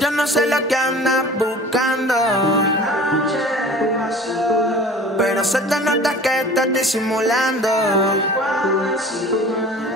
Yo no sé lo que andas buscando. Pero se te nota que estás disimulando.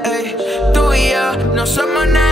Ey, tú y yo no somos nada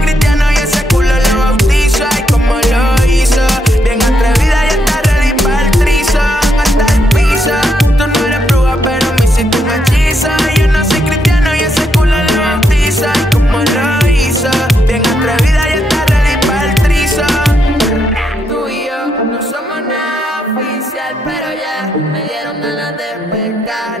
me dieron ganas de pecar.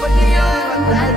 Porque yo debo estar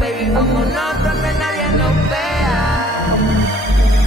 baby, como no que nadie nos vea.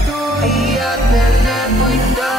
Tú y yo tenemos historia.